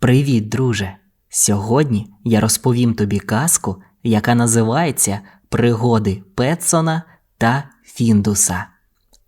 Привіт, друже! Сьогодні я розповім тобі казку, яка називається Пригоди Петсона та Фіндуса.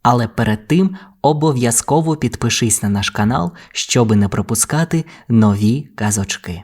Але перед тим обов'язково підпишись на наш канал, щоби не пропускати нові казочки.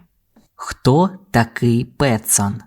Хто такий Петсон?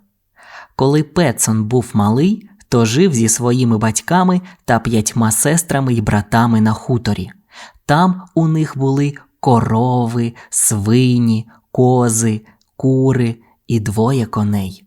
Коли Петсон був малий, то жив зі своїми батьками та п'ятьма сестрами й братами на хуторі. Там у них були корови, свині, кози, кури і двоє коней.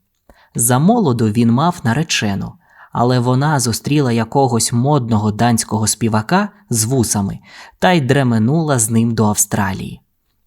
Замолоду він мав наречену, але вона зустріла якогось модного данського співака з вусами та й дременула з ним до Австралії.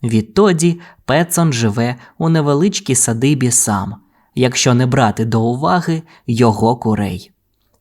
Відтоді Петсон живе у невеличкій садибі сам, якщо не брати до уваги його курей.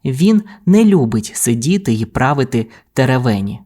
Він не любить сидіти і правити теревені.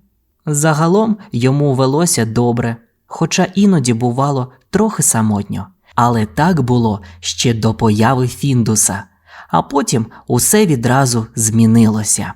Загалом йому велося добре, хоча іноді бувало трохи самотньо. Але так було ще до появи Фіндуса, а потім усе відразу змінилося.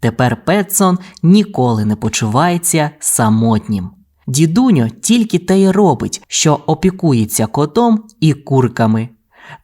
Тепер Петсон ніколи не почувається самотнім. Дідуньо тільки те й робить, що опікується котом і курками.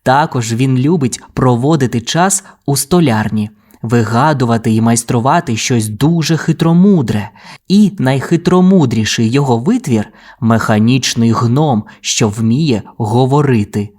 Також він любить проводити час у столярні, вигадувати і майструвати щось дуже хитромудре, і найхитромудріший його витвір механічний гном, що вміє говорити.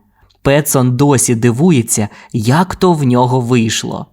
Петсон досі дивується, як то в нього вийшло.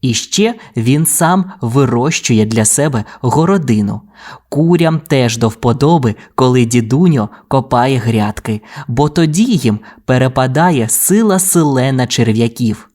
І ще він сам вирощує для себе городину. Курям теж до вподоби, коли дідуньо копає грядки, бо тоді їм перепадає сила селена черв'яків.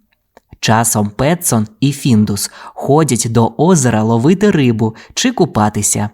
Часом Петсон і Фіндус ходять до озера ловити рибу чи купатися.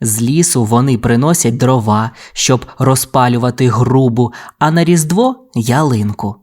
З лісу вони приносять дрова, щоб розпалювати грубу, а на Різдво ялинку.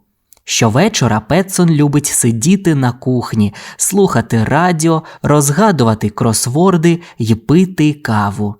Щовечора Петсон любить сидіти на кухні, слухати радіо, розгадувати кросворди й пити каву.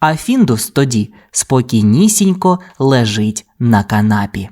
А Фіндус тоді спокійнісінько лежить на канапі.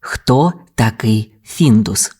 Хто такий Фіндус?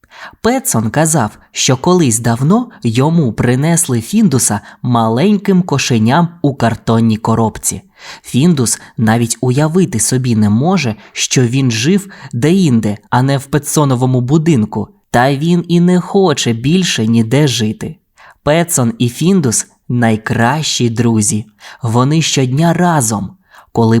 Петсон казав, що колись давно йому принесли Фіндуса маленьким кошеням у картонній коробці. Фіндус навіть уявити собі не може, що він жив де-інде, а не в Петсоновому будинку, та він і не хоче більше ніде жити. Петсон і Фіндус найкращі друзі. Вони щодня разом. Коли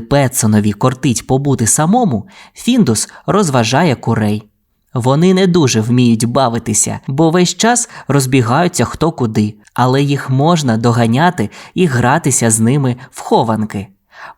Петсонові кортить побути самому, Фіндус розважає курей. Вони не дуже вміють бавитися, бо весь час розбігаються хто куди, але їх можна доганяти і гратися з ними в хованки.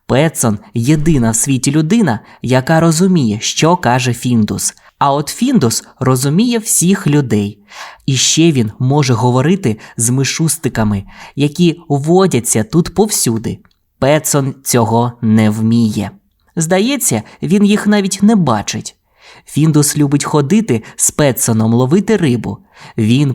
Петсон єдина в світі людина, яка розуміє, що каже Фіндус. А от Фіндус розуміє всіх людей. І ще він може говорити з мишустиками, які водяться тут повсюди. Петсон цього не вміє. Здається, він їх навіть не бачить. Фіндус любить ходити з Петсоном ловити рибу. Він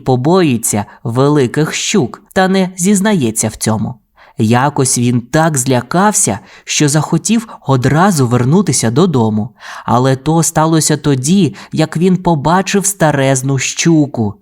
побоїться великих щук та не зізнається в цьому. Якось він так злякався, що захотів одразу вернутися додому. Але то сталося тоді, як він побачив старезну щуку.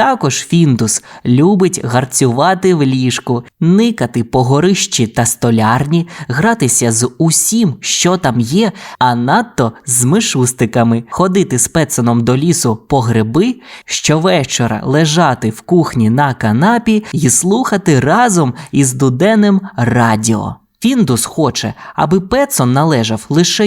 Також Фіндус любить гарцювати в ліжку, никати по горищі та столярні, гратися з усім, що там є, а надто з мишустиками, ходити з Петсоном до лісу по гриби, щовечора лежати в кухні на канапі і слухати разом із дуденним радіо. Фіндус хоче, аби Петсон належав лише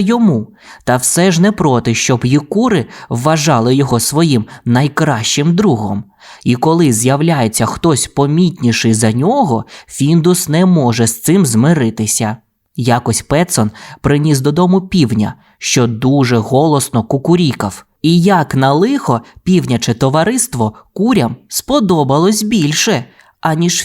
йому, та все ж не проти, щоб Єкури вважали його своїм найкращим другом. І коли з'являється хтось помітніший за нього, Фіндус не може з цим змиритися. Якось Петсон приніс додому півня, що дуже голосно кукурікав. І як на лихо півняче товариство курям сподобалось більше, аніж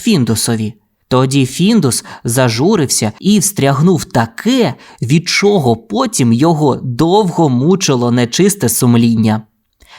Фіндусові. Тоді Фіндус зажурився і встрягнув таке, від чого потім його довго мучило нечисте сумління.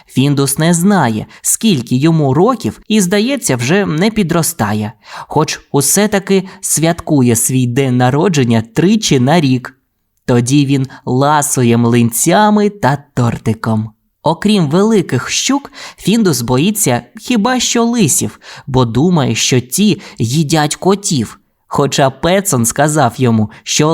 Фіндус не знає, скільки йому років, і, здається, вже не підростає, хоч усе таки святкує свій день народження тричі на рік. Тоді він ласує млинцями та тортиком. Окрім великих щук, Фіндус боїться хіба що лисів, бо думає, що ті їдять котів. Хоча Петсон сказав йому, що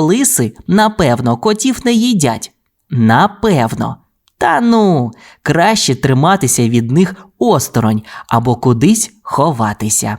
лиси, напевно, котів не їдять. Напевно. Та ну, краще триматися від них осторонь або кудись ховатися.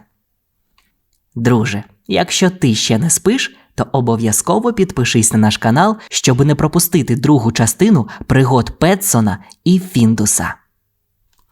Друже, якщо ти ще не спиш, то обов'язково підпишись на наш канал, щоб не пропустити другу частину пригод Петсона і Фіндуса.